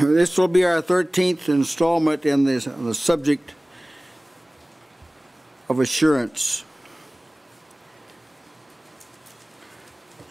This will be our 13th installment in this, the subject of assurance.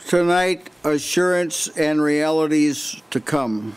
Tonight, assurance and realities to come.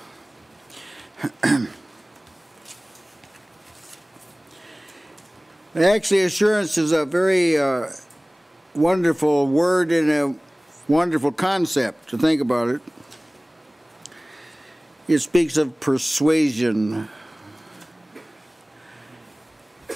Actually, assurance is a very uh, wonderful word and a wonderful concept to think about it. It speaks of persuasion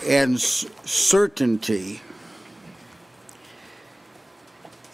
and certainty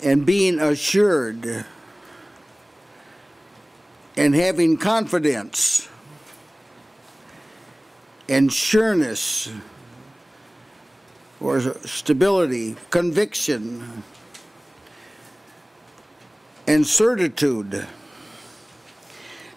and being assured and having confidence and sureness or stability, conviction, and certitude.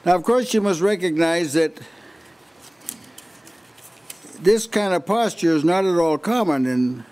Now, of course, you must recognize that this kind of posture is not at all common in,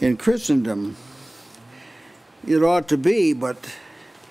in Christendom. It ought to be, but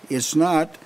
it's not.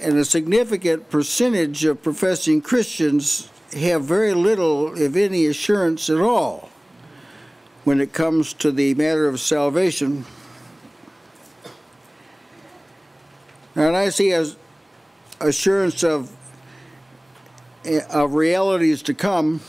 And a significant percentage of professing Christians have very little, if any, assurance at all when it comes to the matter of salvation. And I see as assurance of of realities to come,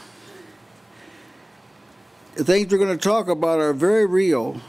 the things we're going to talk about are very real.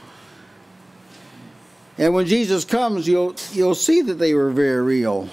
And when Jesus comes, you'll you'll see that they were very real.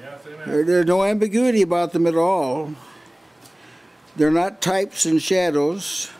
Yes, there's no ambiguity about them at all. They're not types and shadows.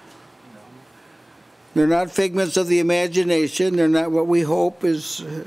They're not figments of the imagination. They're not what we hope is uh,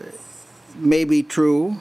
maybe true.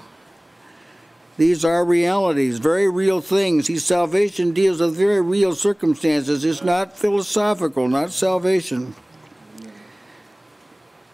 These are realities, very real things. See, salvation deals with very real circumstances. It's not philosophical, not salvation.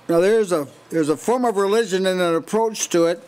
Now there's a there's a form of religion and an approach to it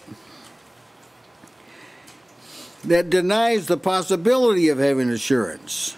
that denies the possibility of having assurance.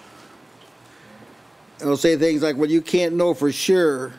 They'll say things like, well, you can't know for sure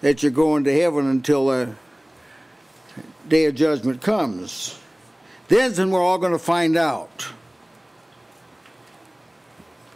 that you're going to heaven until the day of judgment comes. Then, then we're all going to find out.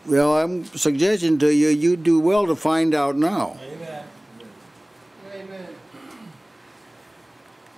Well, I'm suggesting to you, you do well to find out now. Amen. Amen.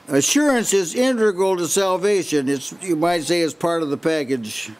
Assurance is integral to salvation. It's you might say it's part of the package.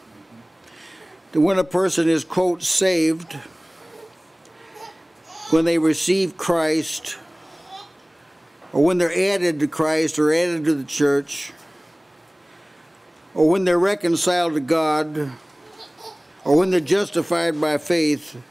That when a person is quote saved, when they receive Christ, or when they're added to Christ or added to the church, or when they're reconciled to God, or when they're justified by faith,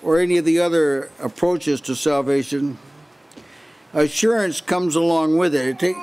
or any of the other approaches to salvation, assurance comes along with it. it take,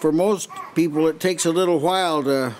for most people, it takes a little while to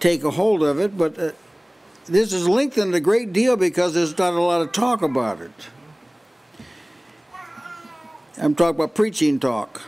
take a hold of it, but uh, this is lengthened a great deal because there's not a lot of talk about it. I'm talking about preaching talk.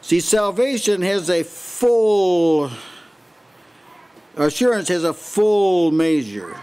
See, salvation has a full, assurance has a full measure.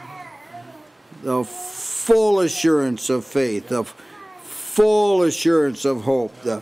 The full assurance of faith, the full assurance of hope, the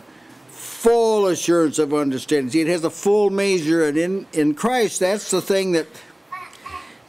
full assurance of understanding. See, it has a full measure, and in, in Christ, that's the thing that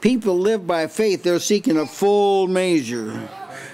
people live by faith. They're seeking a full measure.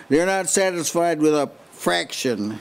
They're not satisfied with a fraction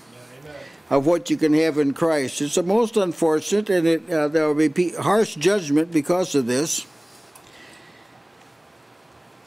of what you can have in Christ. It's the most unfortunate, and it, uh, there will be harsh judgment because of this.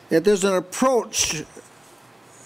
That there's an approach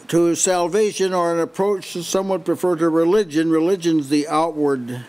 to salvation or an approach to some would prefer to religion. Religion's the outward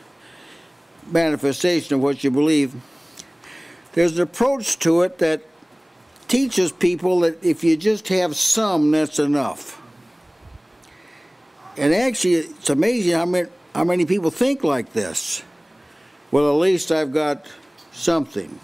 manifestation of what you believe. There's an approach to it that teaches people that if you just have some, that's enough. And actually, it's amazing how many, how many people think like this. Well, at least I've got something.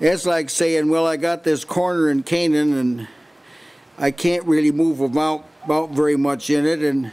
It's like saying, well, I got this corner in Canaan and I can't really move about, about very much in it. And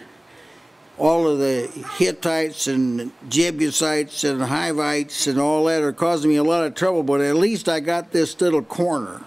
all of the Hittites and Jebusites and Hivites and all that are causing me a lot of trouble, but at least I got this little corner.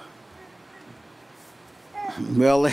Well,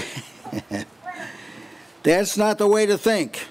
that's not the way to think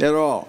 at all.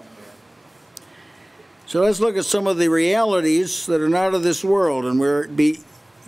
So let's look at some of the realities that are not of this world, and we're be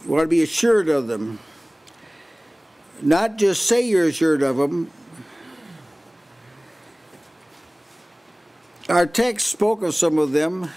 we want to be assured of them. Not just say you're assured of them. Our text spoke of some of them.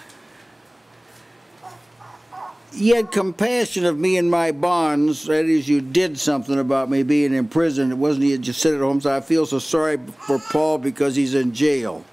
Ye had compassion of me and my bonds. That is, you did something about me being in prison. It wasn't you just sit at home. So I feel so sorry for Paul because he's in jail.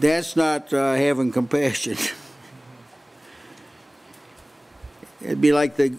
That's not uh, having compassion. It'd be like the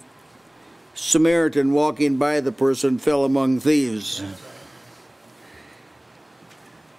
Samaritan walking by the person fell among thieves.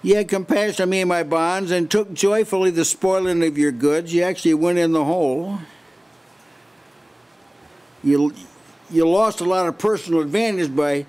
Ye had compassion on me and my bonds, and took joyfully the spoiling of your goods. You actually went in the hole. You, you lost a lot of personal advantage by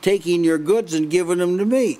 taking your goods and giving them to me.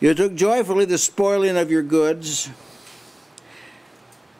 You took joyfully the spoiling of your goods,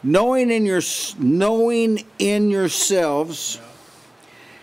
knowing in your knowing in yourselves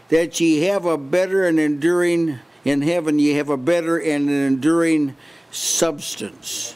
that ye have a better and enduring in heaven ye have a better and an enduring substance.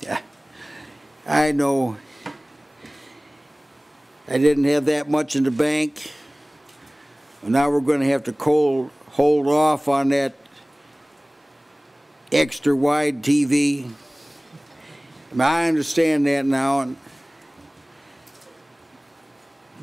Yeah. I know I didn't have that much in the bank. And now we're going to have to hold, hold off on that extra wide TV. I understand that now.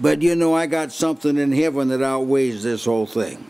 But you know, I got something in heaven that outweighs this whole thing.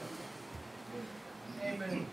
Amen.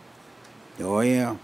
Oh, yeah.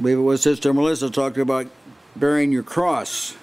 Believe it was Sister Melissa talked about bearing your cross.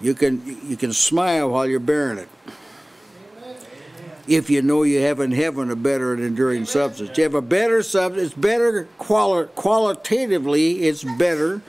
You can you can smile while you're bearing it. If you know you have in heaven a better and enduring substance. You have a better substance, it's better quali- qualitatively, it's better.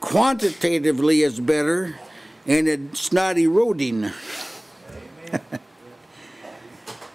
Quantitatively, it's better. And it's not eroding.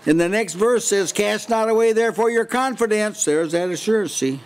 and the next verse says, Cast not away therefore your confidence. There's that assurance, see?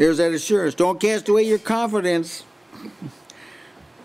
There's that assurance. Don't cast away your confidence.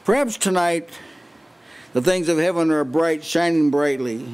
Perhaps tonight the things of heaven are bright, shining brightly.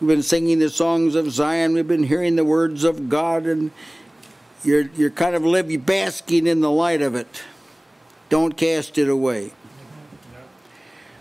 We've been singing the songs of Zion. We've been hearing the words of God, and you're you're kind of living basking in the light of it. Don't cast it away.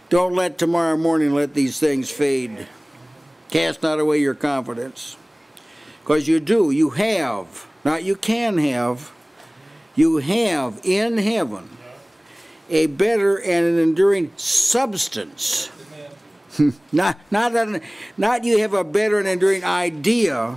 Don't let tomorrow morning let these things fade. Cast not away your confidence. Because you do, you have, not you can have, you have in heaven a better and an enduring substance. not, not, an, not you have a better and enduring idea,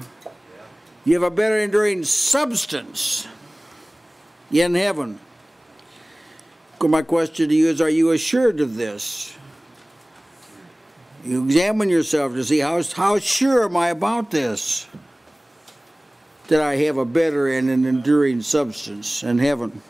you have a better enduring substance in heaven. My question to you is Are you assured of this? You examine yourself to see how, how sure am I about this? That I have a better and an enduring substance in heaven.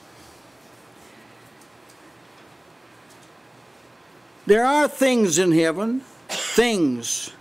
There are things in heaven, things.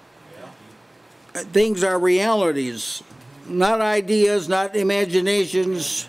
Things are realities, not ideas, not imaginations.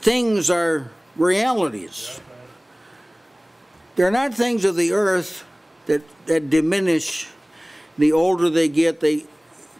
Things are realities. They're not things of the earth that, that diminish. The older they get, they,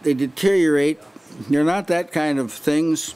they deteriorate. They're not that kind of things.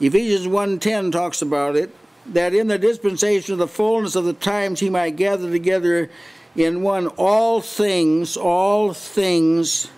Ephesians 1.10 talks about it that in the dispensation of the fullness of the times he might gather together in one all things, all things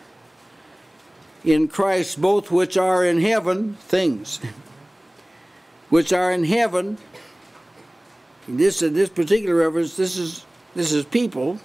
in Christ, both which are in heaven, things, which are in heaven. In this in this particular reference, this is this is people,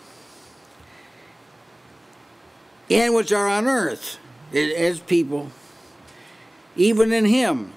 and which are on earth as people, even in Him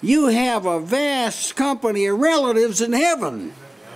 you have a vast company of relatives in heaven.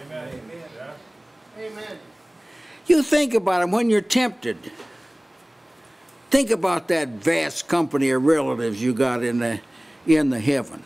Amen. Amen. You think about them when you're tempted. Think about that vast company of relatives you got in the in the heaven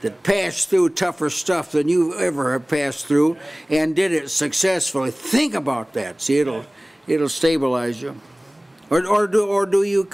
that passed through tougher stuff than you ever have passed through and did it successfully. Think about that. See, it'll it'll stabilize you. Or or do or do you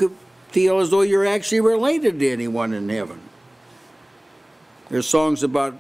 feel as though you're actually related to anyone in heaven? There's songs about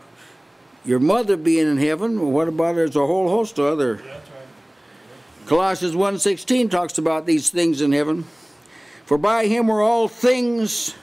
your mother being in heaven. Well, what about there's a whole host of other That's right. Colossians 1.16 talks about these things in heaven. For by him were all things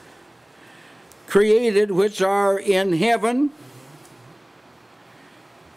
created which are in heaven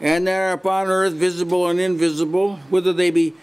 and that are upon earth, visible and invisible, whether they be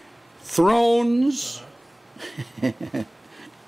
thrones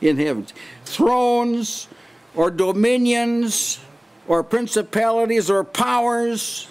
in heavens, thrones or dominions or principalities or powers.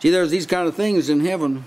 See, there's these kind of things in heaven.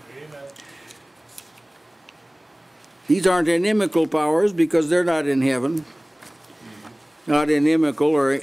These aren't inimical powers because they're not in heaven. Not inimical or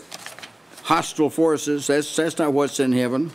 hostile forces. That's, that's not what's in heaven.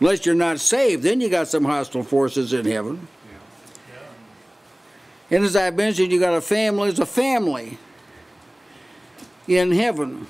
Unless you're not saved, then you got some hostile forces in heaven. And as I mentioned, you got a family. There's a family in heaven.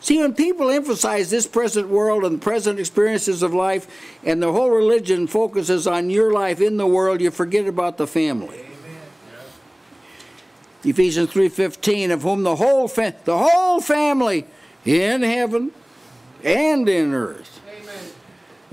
See, when people emphasize this present world and present experiences of life, and the whole religion focuses on your life in the world, you forget about the family. Ephesians 3:15, of whom the whole the whole family in heaven and in earth, Amen.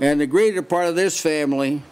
and the greater part of this family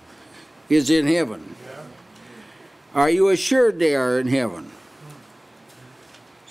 is in heaven. Are you assured they are in heaven?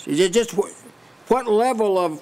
Ju- just what, level of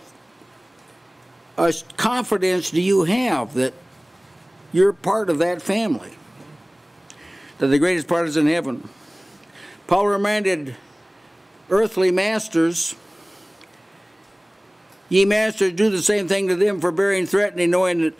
uh, confidence do you have that you're part of that family? That the greatest part is in heaven. Paul reminded earthly masters, ye masters, do the same thing to them, for forbearing, threatening, knowing that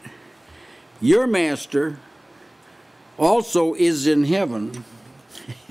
your master also is in heaven.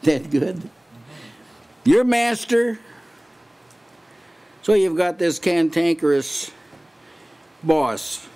that good? Your master. So you've got this cantankerous boss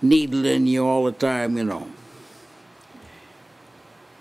needling you all the time, you know.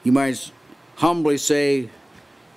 You might humbly say,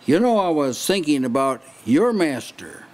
You know, I was thinking about your master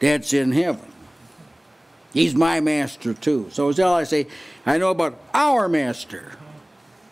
that's in heaven. He's my master too. So as I say, I know about our master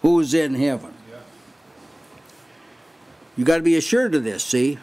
who's in heaven. You got to be assured of this, see?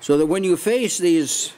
So that when you face these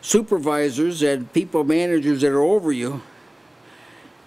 supervisors and people managers that are over you,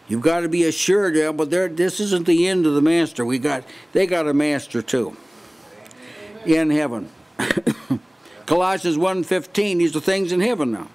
you've got to be assured, yeah, but this isn't the end of the master. We got they got a master too in heaven. Colossians 1:15, these are things in heaven now.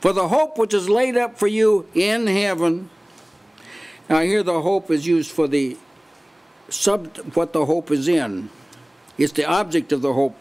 For the hope which is laid up for you in heaven. Now here the hope is used for the sub what the hope is in. It's the object of the hope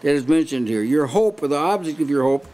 that is mentioned here. Your hope, or the object of your hope,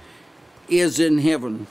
is in heaven.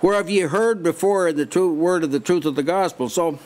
Where have ye heard before the true word of the truth of the gospel? So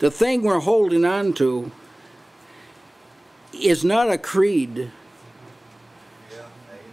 the thing we're holding on to is not a creed.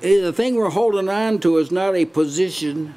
The thing we're holding on to is not a position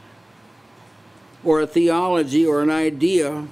or a theology or an idea.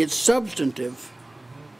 It's substantive.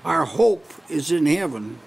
Our hope is in heaven.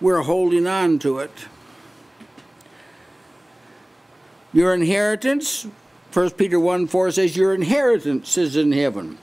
We're holding on to it. Your inheritance, 1 Peter 1 4 says, Your inheritance is in heaven.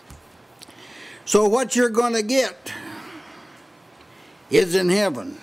So what you're going to get is in heaven.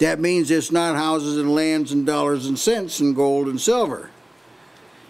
That means it's not houses and lands and dollars and cents and gold and silver.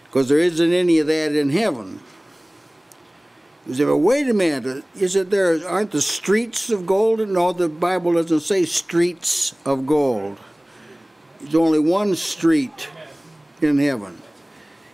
Because there isn't any of that in heaven. Say, well, wait a minute, is it there, aren't the streets of gold? No, the Bible doesn't say streets of gold. There's only one street in heaven.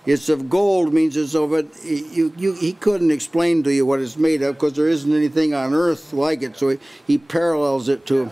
It's of gold means it's of it. You, you, he couldn't explain to you what it's made of because there isn't anything on earth like it. So he, he parallels it to right.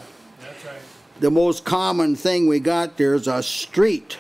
the most common thing we got there is a street,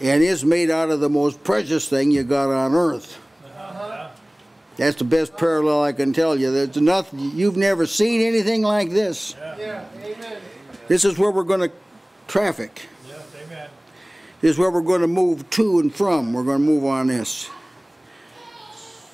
and it's made out of the most precious thing you got on earth. That's the best parallel I can tell you. There's nothing you've never seen anything like this. Yeah. Amen. This is where we're going to traffic. Yes, amen. This is where we're going to move to and from. We're going to move on this.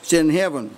It's in heaven.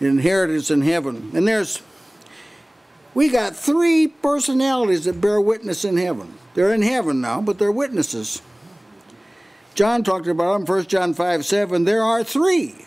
Inheritance in heaven. And there's, we got three personalities that bear witness in heaven. They're in heaven now, but they're witnesses. John talked about them, 1 John 5 7. There are three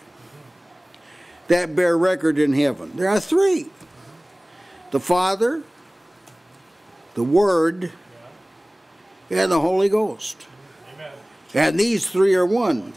that bear record in heaven. There are three the Father, the Word, and the Holy Ghost. Amen. And these three are one.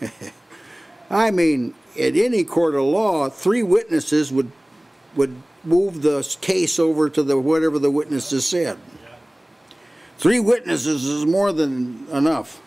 I mean, at any court of law, three witnesses would would move the case over to the whatever the witnesses said. Three witnesses is more than enough.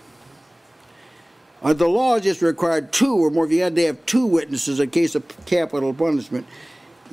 Uh, the law just required two or more. If you had to have two witnesses in case of capital punishment.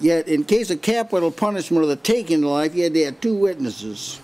Yet, in case of capital punishment of the taking of life, you had to have two witnesses.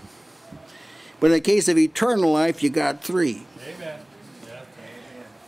But in the case of eternal life, you got three. Amen. Yeah.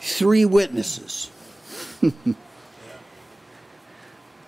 Three witnesses.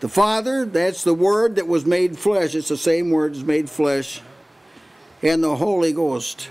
the Father, that's the Word that was made flesh. It's the same word as made flesh. And the Holy Ghost.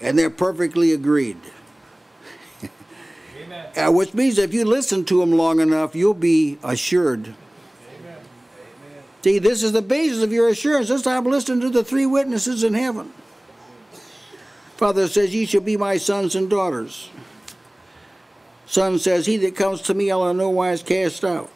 And they're perfectly agreed. Amen. Uh, which means if you listen to them long enough, you'll be assured. Amen. See, this is the basis of your assurance. This time, listen to the three witnesses in heaven. Father says, Ye shall be my sons and daughters. Son says, He that comes to me, I'll in no wise cast out.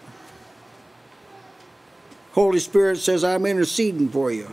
Holy Spirit says, I'm interceding for you.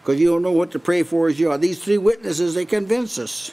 Because you don't know what to pray for as you are. These three witnesses, they convince us.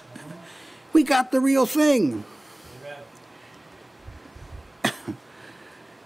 We got the real thing.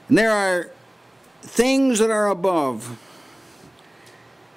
And there are things that are above.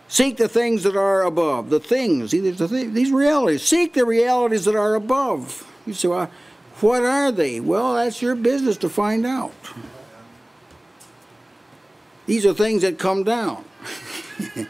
Seek the things that are above. The things, these, realities. Seek the realities that are above. You say, well, what are they? Well, that's your business to find out. These are things that come down.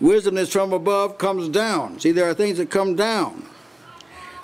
Wisdom that's from above comes down. See, there are things that come down.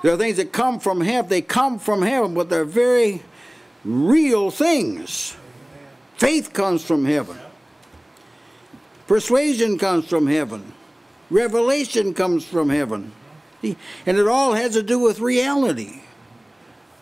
There are things that come from heaven. They come from heaven, but they're very real things. Faith comes from heaven. Persuasion comes from heaven. Revelation comes from heaven. And it all has to do with reality.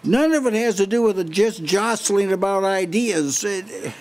None of it has to do with just jostling about ideas. It-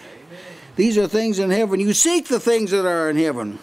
these are things in heaven. You seek the things that are in heaven.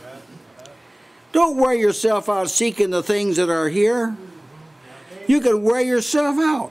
Don't wear yourself out seeking the things that are here. You can wear yourself out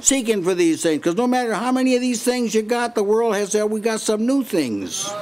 seeking for these things. Because no matter how many of these things you got, the world has said we got some new things.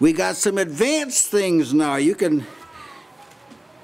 We got some advanced things now. You can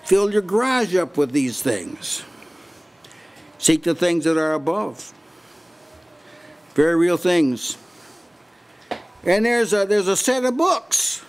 fill your garage up with these things. Seek the things that are above. Very real things. And there's a, there's a set of books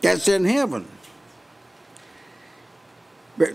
that's in heaven.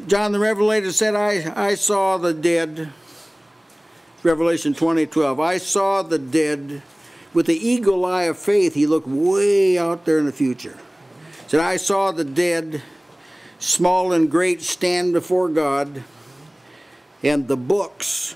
John the Revelator said, I, I saw the dead. Revelation 20, 12. I saw the dead. With the eagle eye of faith, he looked way out there in the future. He Said, I saw the dead, small and great, stand before God, and the books,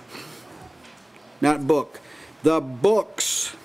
not book, the books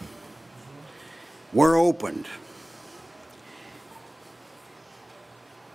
were opened.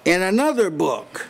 And another book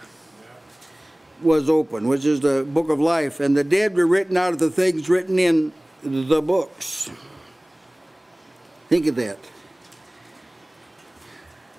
was open, which is the book of life, and the dead were written out of the things written in the books. Think of that.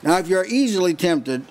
Now, if you're easily tempted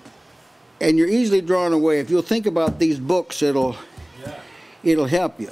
and you're easily drawn away, if you'll think about these books, it'll Yeah. it'll help you.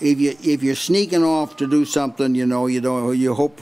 If you if you're sneaking off to do something, you know, you don't you hope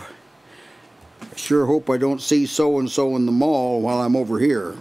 sure hope I don't see so and so in the mall while I'm over here.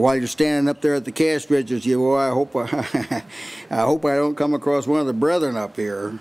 While you're standing up there at the cash registers, you well, I hope I, I hope I don't come across one of the brethren up here.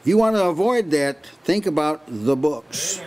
If you want to avoid that, think about the books.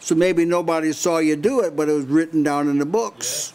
So maybe nobody saw you do it, but it was written down in the books.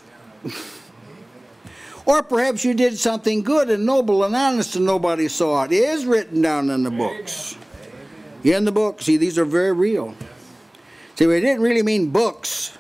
or perhaps you did something good and noble and honest and nobody saw it. It is written down in the books. In the books. See, these are very real. See, we didn't really mean books.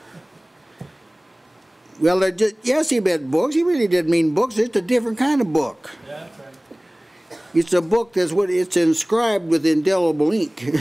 Well, just, yes, he meant books. He really didn't mean books. It's a different kind of book. Yeah, that's right. It's a book that's what it's inscribed with indelible ink.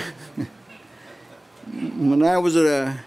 when I was a,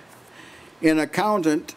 an accountant,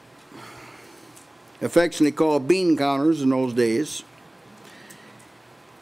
affectionately called bean counters in those days,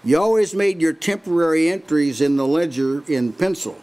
you always made your temporary entries in the ledger in pencil.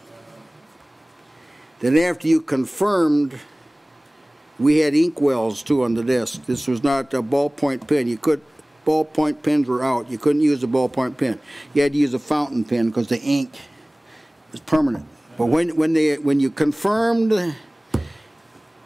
Then after you confirmed, we had ink wells too on the desk. This was not a ballpoint pen. You could ballpoint pens were out. You couldn't use a ballpoint pen. You had to use a fountain pen because the ink is permanent. But when when they when you confirmed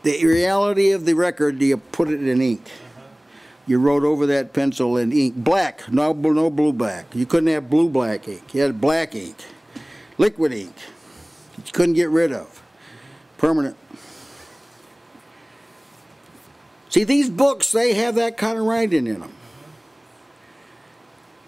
the reality of the record, you put it in ink. Uh-huh. you wrote over that pencil in ink, black, no, no blue black. You couldn't have blue black ink. You had black ink, liquid ink. You couldn't get rid of, permanent. See, these books, they have that kind of writing in them.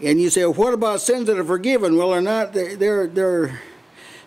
And you say, well, what about sins that are forgiven? Well, they're not, they're, they're, they're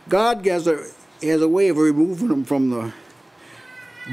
God has a, has a way of removing them from the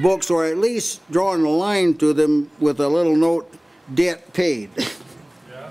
books, or at least drawing a line to them with a little note, debt paid. Yeah.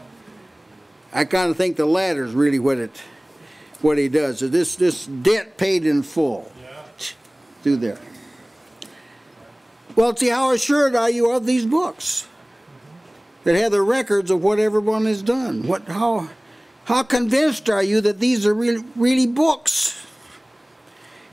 I kind of think the latter is really what it, what he does. So this, this debt paid in full Yeah. through there. Well, see, how assured are you of these books that have the records of what everyone has done? What, how, how convinced are you that these are really, really books?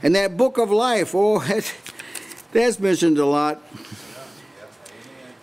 And that book of life, oh, that, that's mentioned a lot.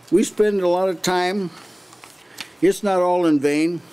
We spend a lot of time, it's not all in vain,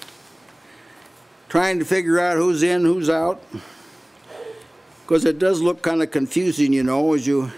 trying to figure out who's in, who's out. Because it does look kind of confusing, you know, as you,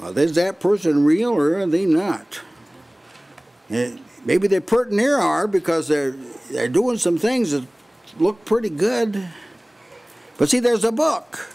is that person real or are they not? And maybe they pert near are because they're, they're doing some things that look pretty good. But see, there's a book.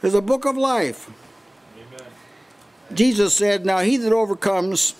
There's a book of life. Amen. Jesus said, Now he that overcomes,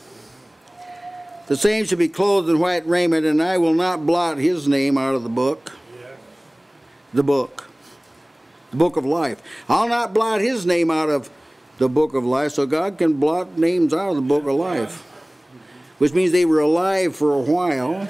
the same shall be clothed in white raiment, and I will not blot his name out of the book. Yeah. The book. The book of life. I'll not blot his name out of the book of life, so God can blot names out of the book of life. Which means they were alive for a while,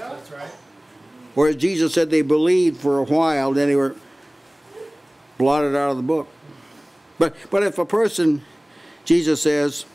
or as Jesus said, they believed for a while, then they were blotted out of the book. But but if a person, Jesus says,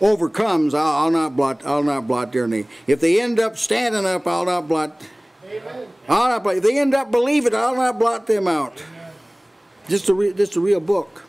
overcomes, I'll, I'll not blot. I'll not blot their name. If they end up standing up, I'll not blot. Amen. I'll not blot. If they end up believing, I'll not blot them out. Just a re, just a real book.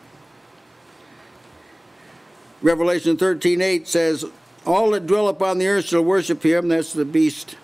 Revelation thirteen eight says, "All that dwell upon the earth shall worship him." That's the beast,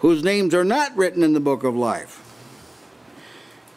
whose names are not written in the book of life.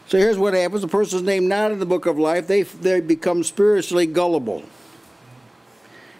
So here's what happens: a person's name not in the book of life, they they become spiritually gullible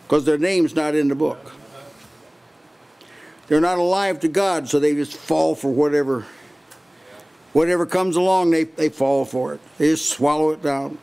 because their name's not in the book. They're not alive to God, so they just fall for whatever whatever comes along. They they fall for it. They just swallow it down,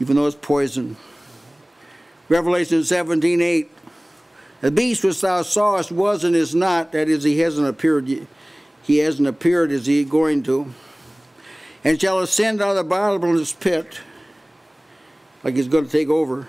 even though it's poison. Revelation seventeen eight. The beast which thou sawest was and is not. That is, he hasn't appeared. He hasn't appeared. Is he going to? and shall ascend out of the bottomless pit, like he's going to take over,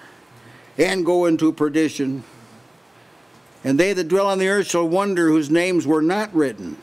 and go into perdition. And they that dwell on the earth shall wonder whose names were not written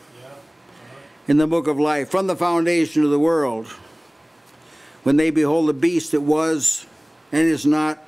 in the book of life from the foundation of the world, when they behold the beast that was and is not,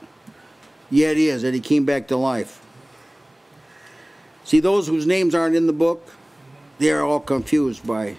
yet is, that he came back to life. See, those whose names aren't in the book, they are all confused by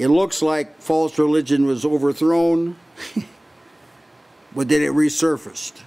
it looks like false religion was overthrown, but then it resurfaced.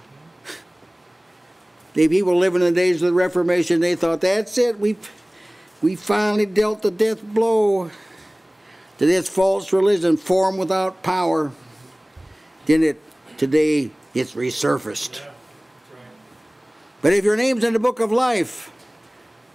The people living in the days of the Reformation, they thought, that's it, we we finally dealt the death blow to this false religion form without power. Then it today it's resurfaced. Yeah. But if your name's in the book of life,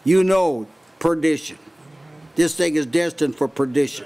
you know perdition. This thing is destined for perdition.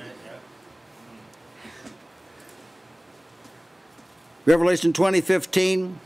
Revelation 20, 15.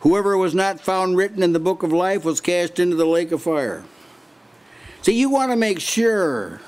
Whoever was not found written in the book of life was cast into the lake of fire. See, you want to make sure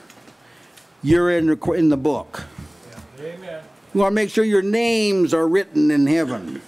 you're in the, in the book. Amen. You want to make sure your names are written in heaven,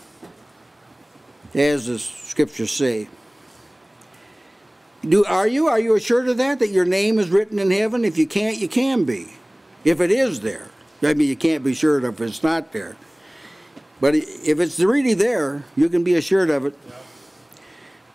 as the scriptures say. Do are you are you assured of that that your name is written in heaven? If you can't, you can be. If it is there, I mean, you can't be sure if it's not there. But if it's really there, you can be assured of it.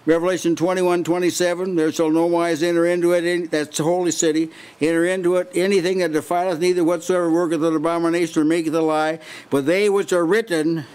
Revelation 21, 27, there shall no wise enter into it, any, that's the holy city, enter into it anything that defileth neither whatsoever worketh an abomination or maketh a lie, but they which are written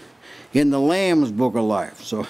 in the Lamb's book of life. So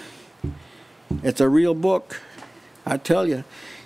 it's a real book. I tell you,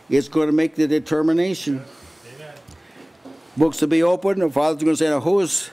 it's going to make the determination. Amen. Books to be opened, the Father's going to say, now who's,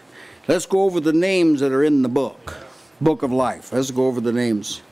let's go over the names that are in the book, book of life. Let's go over the names.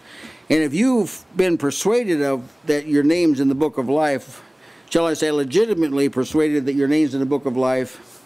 And if you've been persuaded of that your name's in the book of life, shall I say legitimately persuaded that your name's in the book of life,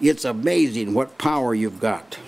it's amazing what power you've got.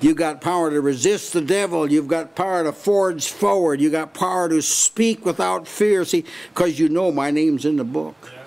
You've got power to resist the devil. You've got power to forge forward. You've got power to speak without fear. See, because you know my name's in the book. Yeah.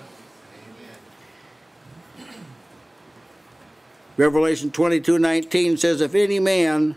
Revelation 22 19 says, If any man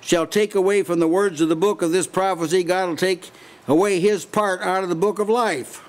shall take away from the words of the book of this prophecy, God will take away his part out of the book of life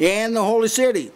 and the holy city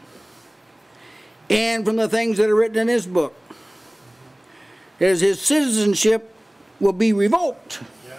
and from the things that are written in this book. As his citizenship will be revoked. Yeah.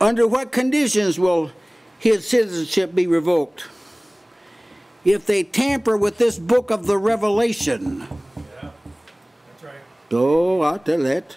Under what conditions will his citizenship be revoked? If they tamper with this book of the Revelation. Yeah. That's right. Oh, I'll tell you that.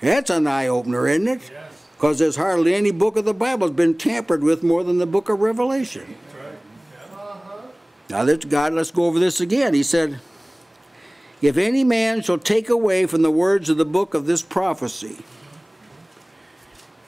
That's an eye opener, isn't it? Yes. Because there's hardly any book of the Bible that's been tampered with more than the book of Revelation. That's right. Yeah. Uh-huh. Now, let's, God, let's go over this again. He said, If any man shall take away from the words of the book of this prophecy,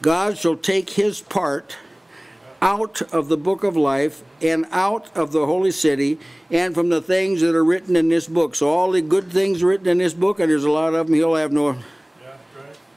God shall take his part out of the book of life and out of the holy city and from the things that are written in this book. So all the good things written in this book, and there's a lot of them, he'll have no.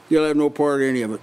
You'll have no part in any of it.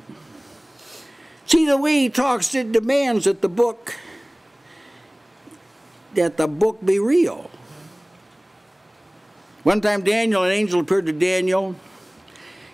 See, the way he talks, it demands that the book, that the book be real. One time, Daniel, an angel appeared to Daniel,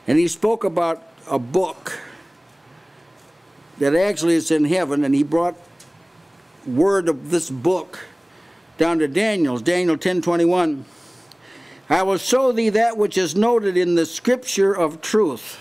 and he spoke about a book that actually is in heaven, and he brought word of this book down to Daniel's, Daniel 10:21. I will show thee that which is noted in the scripture of truth.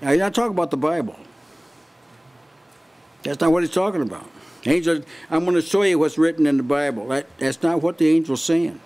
Now, you're not talking about the Bible. That's not what he's talking about. Angel, I'm going to show you what's written in the Bible. That, that's not what the angel's saying.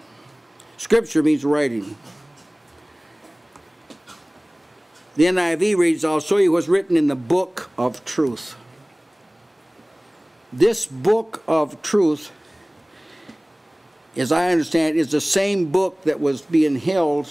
Scripture means writing. The NIV reads, I'll show you what's written in the book of truth. This book of truth, as I understand it, is the same book that was being held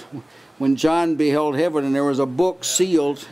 when John beheld heaven, and there was a book sealed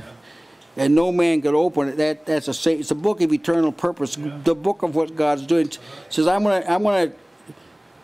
and no man could open it. That that's a it's a book of eternal purpose, the book of what God's doing. It says I'm gonna I'm gonna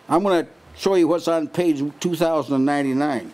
I'm gonna show you what's on page 2099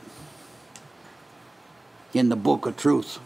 in the book of truth.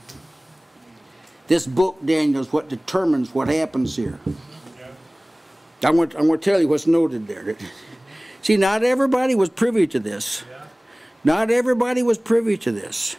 This book, Daniel, is what determines what happens here. I'm going, I'm going to tell you what's noted there. See, not everybody was privy to this. Not everybody was privy to this.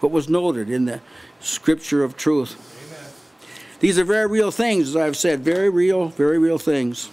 What was noted in the scripture of truth. Amen. These are very real things, as I've said, very real, very real things.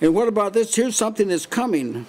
And what about this? Here's something that's coming.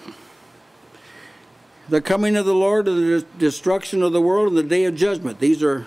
The coming of the Lord, and the destruction of the world, and the day of judgment. These are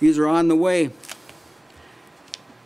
these are on the way.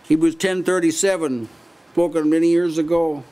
Hebrews 10:37, spoken many years ago.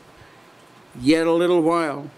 Yet a little while.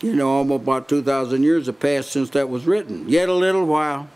You know, almost about 2,000 years have passed since that was written. Yet a little while.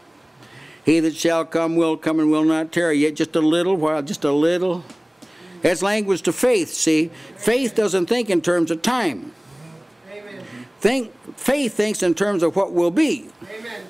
He that shall come will come and will not tarry. Yet just a little while, just a little. That's language to faith, see? Faith doesn't think in terms of time. Think, faith thinks in terms of what will be Amen.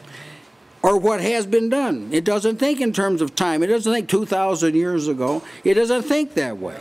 or what has been done. It doesn't think in terms of time. It doesn't think 2,000 years ago. It doesn't think that way.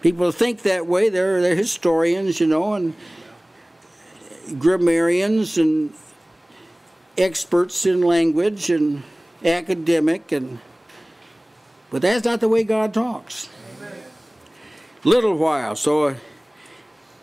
People think that way. They're, they're historians, you know, and grammarians and experts in language and academic and but that's not the way God talks. Little while, so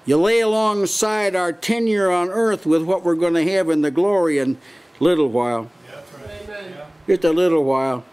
you lay alongside our tenure on earth with what we're going to have in the glory in little while. Yeah, right. Amen. Just a little while.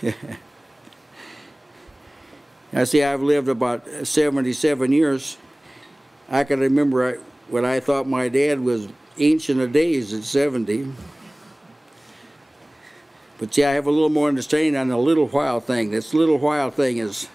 I see I've lived about 77 years. I can remember when I thought my dad was ancient of days at 70. But see, I have a little more understanding on the little while thing. This little while thing is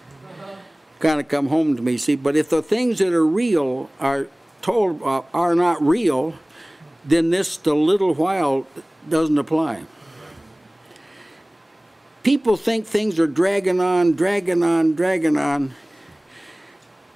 kind of come home to me. See, but if the things that are real are told uh, are not real, then this the little while doesn't apply. People think things are dragging on, dragging on, dragging on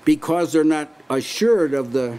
because they're not assured of the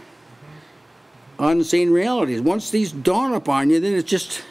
unseen realities. Once these dawn upon you, then it's just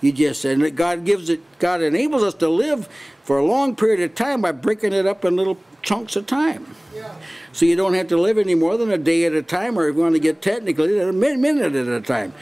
you just and God gives it. God enables us to live for a long period of time by breaking it up in little chunks of time. Yeah. So you don't have to live any more than a day at a time, or if you want to get technically, a minute at a time.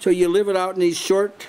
So you live it out in these short.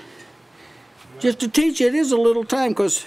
Just to teach you, it is a little time because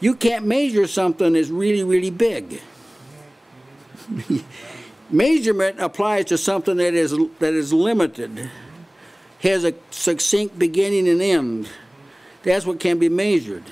you can't measure something that's really, really big. Measurement applies to something that is that is limited, has a succinct beginning and end. That's what can be measured.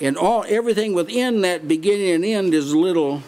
And all everything within that beginning and end is little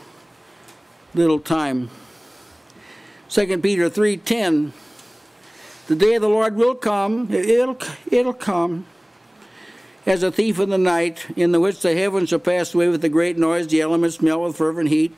little time. 2 Peter 3:10 The day of the Lord will come, it'll it'll come as a thief in the night, in the which the heavens shall pass away with a great noise, the elements melt with fervent heat.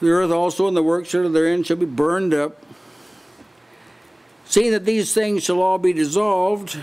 The earth also and the works that are therein shall be burned up. Seeing that these things shall all be dissolved,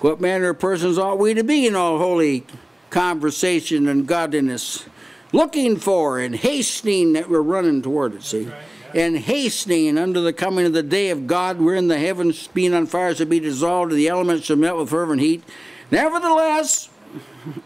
what manner of persons ought we to be in all holy conversation and godliness, looking for and hastening that we're running toward it, see? And hastening unto the coming of the day of God, wherein the heavens being on fire shall be dissolved, and the elements shall melt with fervent heat. Nevertheless,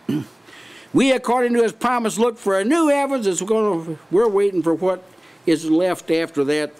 we, according to his promise, look for a new heavens. It's going to, we're waiting for what is left after that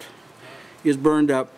is burned up.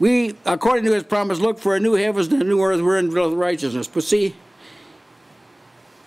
We, according to his promise, look for a new heavens and a new earth wherein dwelleth righteousness. But see,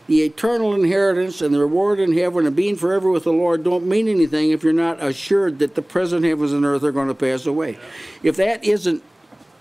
the eternal inheritance and the reward in heaven and being forever with the Lord don't mean anything if you're not assured that the present heavens and earth are going to pass away. If that isn't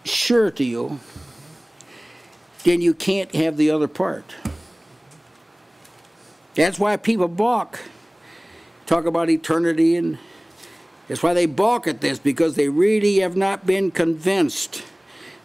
sure to you, then you can't have the other part. That's why people balk. Talk about eternity and that's why they balk at this, because they really have not been convinced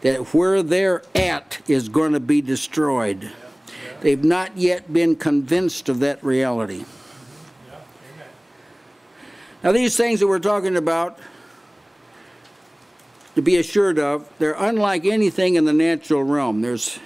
that where they're at is going to be destroyed. They've not yet been convinced of that reality. Now, these things that we're talking about, to be assured of, they're unlike anything in the natural realm. There's,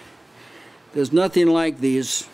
there's nothing like these.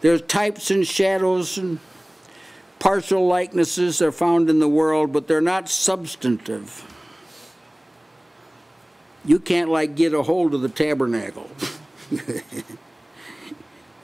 There's types and shadows and partial likenesses are found in the world, but they're not substantive. You can't like get a hold of the tabernacle.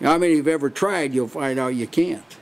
How many have ever tried? You'll find out you can't.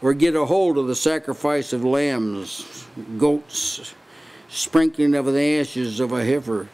Or get a hold of the sacrifice of lambs, goats, sprinkling of the ashes of a heifer.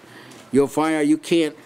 You'll find out you can't.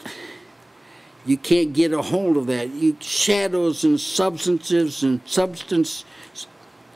You can't get a hold of that. You shadows and substances and substance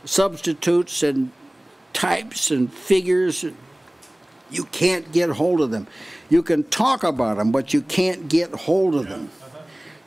substitutes and types and figures. You can't get hold of them. You can talk about them, but you can't get hold of them.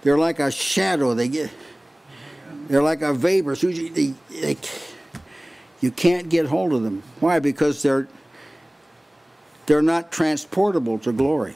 They're like a shadow. They get. They're like a vapor. So you, they, they, you can't get hold of them. Why? Because they're they're not transportable to glory.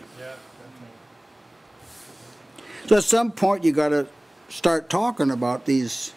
So at some point you got to start talking about these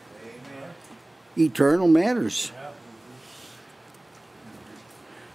eternal matters.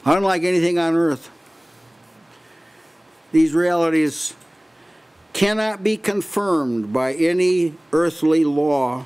Unlike anything on earth, these realities cannot be confirmed by any earthly law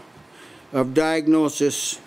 of diagnosis.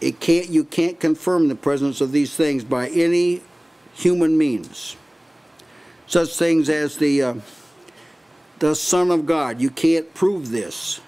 It can't, you can't confirm the presence of these things by any human means. Such things as the, uh, the Son of God. You can't prove this.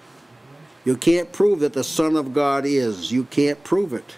You can't prove that the Son of God is. You can't prove it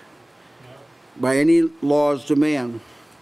by any laws of man.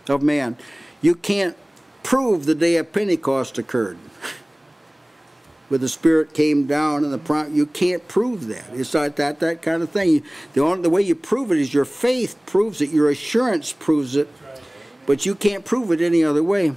Of man. You can't prove the day of Pentecost occurred. Where the Spirit came down and the prom you can't prove that. It's like that that kind of thing. The only the way you prove it is your faith proves it, your assurance proves it, but you can't prove it any other way.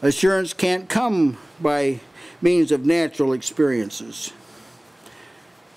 Assurance can't come by means of natural experiences.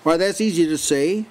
Why, that's easy to say.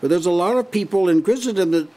But there's a lot of people in Christendom that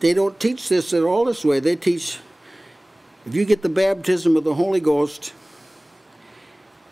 they don't teach this at all this way. They teach if you get the baptism of the Holy Ghost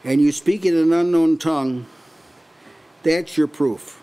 and you speak in an unknown tongue, that's your proof.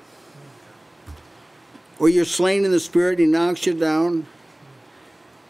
Or you're slain in the Spirit, He knocks you down,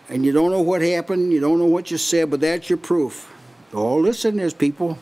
and you don't know what happened, you don't know what you said, but that's your proof. Oh, listen, there's people.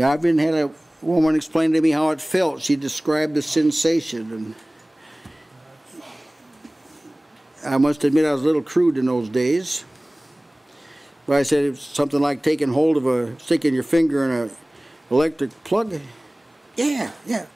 I've been had a woman explained to me how it felt. She described the sensation, and I must admit I was a little crude in those days. But I said it's something like taking hold of a, sticking your finger in a electric plug. Yeah, yeah,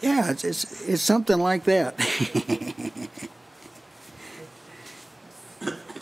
yeah. It's it's, it's something like that.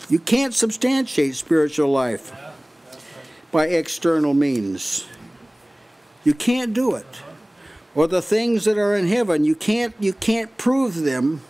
you can't substantiate spiritual life by external means. You can't do it. Or the things that are in heaven, you can't you can't prove them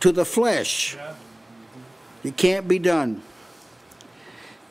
to the flesh. It can't be done.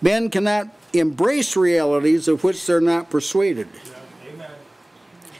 Men cannot embrace realities of which they're not persuaded.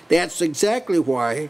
That's exactly why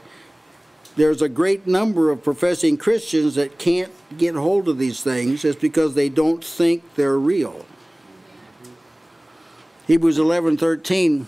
there's a great number of professing Christians that can't get hold of these things is because they don't think they're real. Hebrews 11:13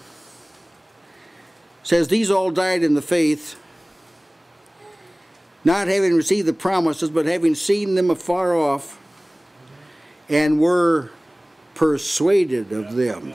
says these all died in the faith not having received the promises but having seen them afar off and were persuaded of them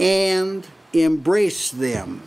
and embraced them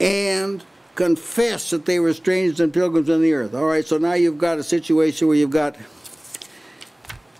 and confessed that they were strangers and pilgrims on the earth. All right, so now you've got a situation where you've got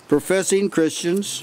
professing Christians.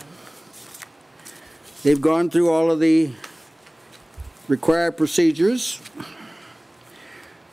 They've gone through all of the required procedures.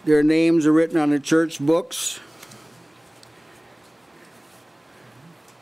Their names are written on the church books.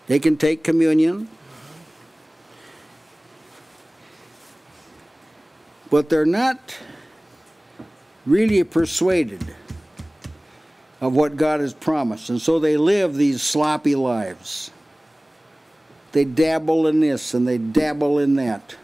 They can take communion. But they're not really persuaded of what God has promised. And so they live these sloppy lives. They dabble in this and they dabble in that.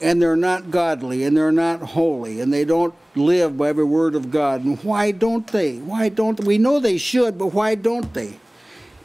And they're not godly and they're not holy and they don't live by every word of God. And why don't they? Why don't we know they should, but why don't they?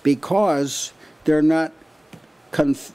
Because they're not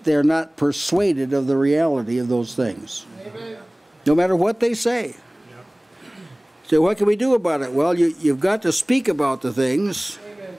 they're not persuaded of the reality of those things. Amen. No matter what they say. Yep. So what can we do about it? Well, you, you've got to speak about the things Amen.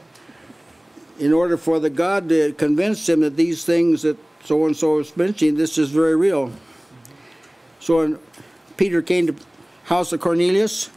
in order for the God to convince them that these things that so and so is mentioning, this is very real. So when Peter came to house of Cornelius,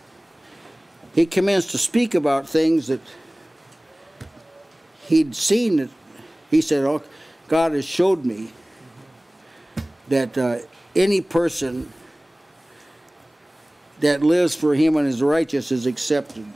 he commenced to speak about things that he'd seen. That he said, "Oh, God has showed me that uh, any person that lives for Him and is righteous is accepted."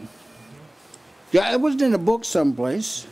Yeah, it wasn't in a book someplace.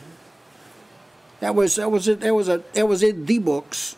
That was that was it. That was a that was in the books,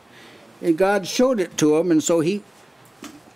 and God showed it to him, and so he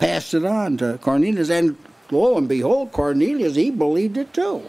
passed it on to Cornelius. And lo and behold, Cornelius he believed it too.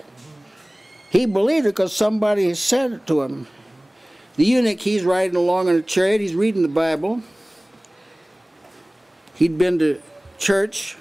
He believed it because somebody said it to him. The eunuch he's riding along in a chariot. He's reading the Bible. He'd been to church.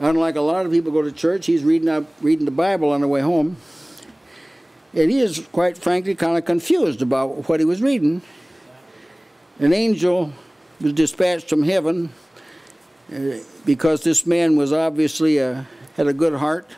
Unlike a lot of people go to church, he's reading out, reading the Bible on the way home. And he is, quite frankly, kind of confused about what he was reading. An angel was dispatched from heaven because this man was obviously uh, had a good heart,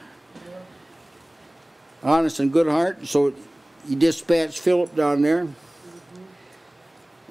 honest and good heart. So he dispatched Philip down there.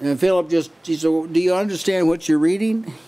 And Philip just, he said, well, Do you understand what you're reading?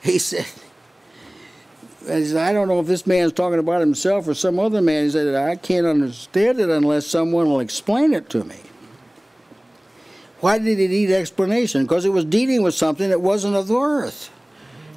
He said, I said, I don't know if this man's talking about himself or some other man. He said, I can't understand it unless someone will explain it to me. Why did he need explanation? Because it was dealing with something that wasn't of the earth.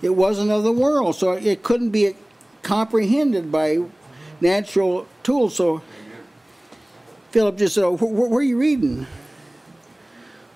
It wasn't of the world. So it couldn't be comprehended by natural tools. So Philip just said, oh, wh- wh- Where are you reading?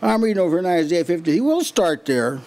I'm reading over in Isaiah 50. He will start there.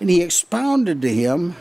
And he expounded to him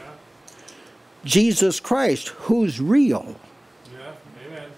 Jesus Christ, who's real. Yeah, amen.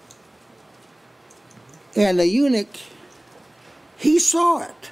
And the eunuch, he saw it.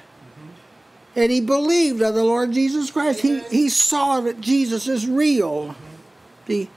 And he believed on the Lord Jesus Christ. He, he saw that Jesus is real. See?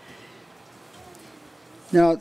Now,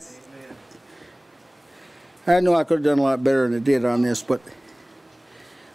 I know I could have done a lot better than I did on this, but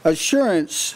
assurance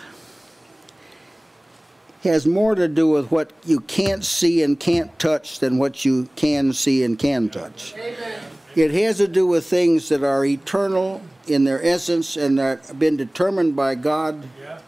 has more to do with what you can't see and can't touch than what you can see and can touch. Amen. It has to do with things that are eternal in their essence and that have been determined by God Yeah,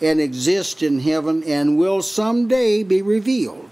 and exist in heaven and will someday be revealed.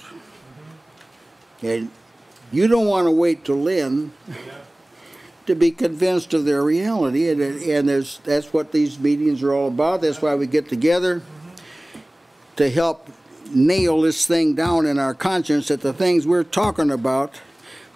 And You don't want to wait till then to be convinced of their reality, and, and there's, that's what these meetings are all about. That's why we get together to help nail this thing down in our conscience that the things we're talking about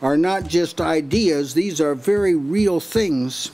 are not just ideas, these are very real things,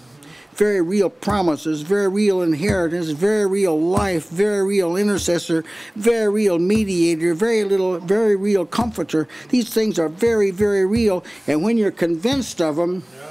very real promises, very real inheritance, very real life, very real intercessor, very real mediator, very little, very real comforter. These things are very, very real, and when you're convinced of them, Yeah.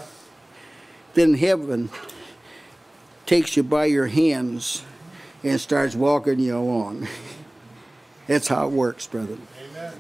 then heaven takes you by your hands and starts walking you along. That's how it works, brother. Amen.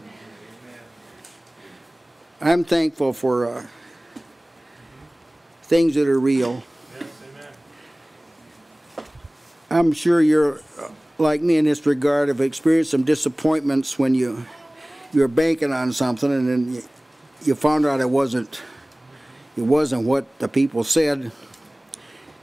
I'm thankful for uh, things that are real. I'm sure you're like me in this regard. Have experienced some disappointments when you you're banking on something and then you, you found out it wasn't it wasn't what the people said.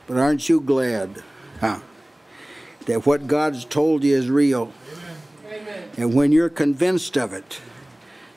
But aren't you glad, huh? That what God's told you is real. Amen. And when you're convinced of it,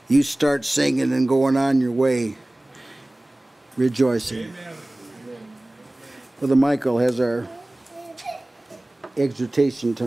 you start singing and going on your way, rejoicing. Amen. Brother Michael has our exhortation tonight.